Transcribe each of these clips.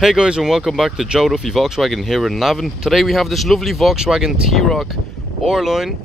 Hey guys and welcome back to Joe Duffy Volkswagen here in Navan. Today we have this lovely Volkswagen T-Roc R-Line.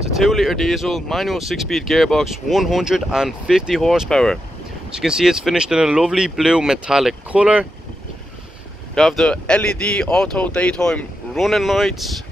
It's a 2 litre diesel, manual 6 speed gearbox, 150 horsepower. As you can see it's finished in a lovely blue metallic colour. You have the LED auto daytime running lights,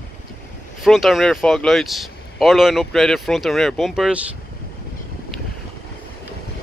front and rear fog lights, R-Line upgraded front and rear bumpers,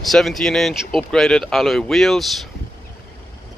17 inch upgraded alloy wheels,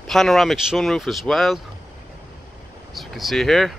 panoramic sunroof as well. As you can see here.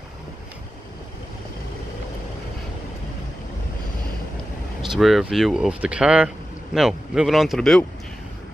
Just the rear view of the car. Now moving on to the boot.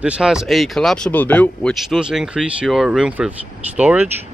This has a collapsible boot which does increase your room for storage.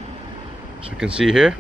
As you can see here.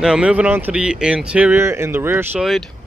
Now moving on to the interior in the rear side. it's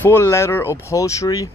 full leather upholstery.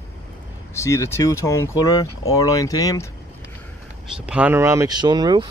See the two-tone colour, R-line themed. It's a panoramic sunroof.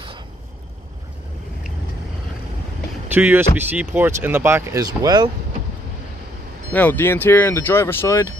Two USB-C ports in the back as well. Now the interior and the driver's side.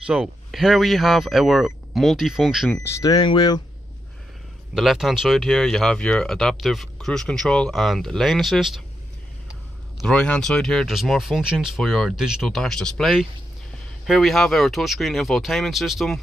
So here we have our multi-function steering wheel the left hand side here you have your adaptive cruise control and lane assist. The right hand side here there's more functions for your digital dash display. Here we have our touchscreen infotainment system.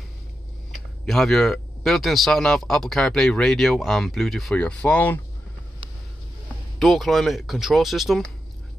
You have your built-in sat-nav apple carplay radio and bluetooth for your phone. Dual climate control system.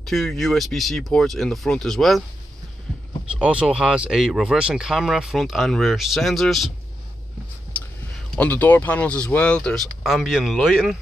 Two usb-c ports in the front as well. It also has a reversing camera front and rear sensors on the door panels as well, there's ambient lighting.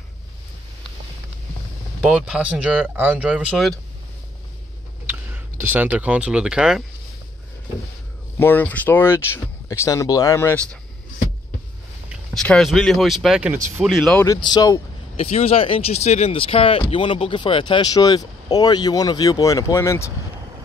Both passenger and driver side. The center console of the car. More room for storage, extendable armrest. This car is really high spec and it's fully loaded. So if you are interested in this car, you want to book it for a test drive or you want to view by an appointment,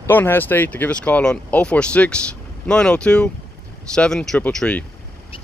don't hesitate to give us a call on 046 902 7333.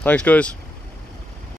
Thanks guys.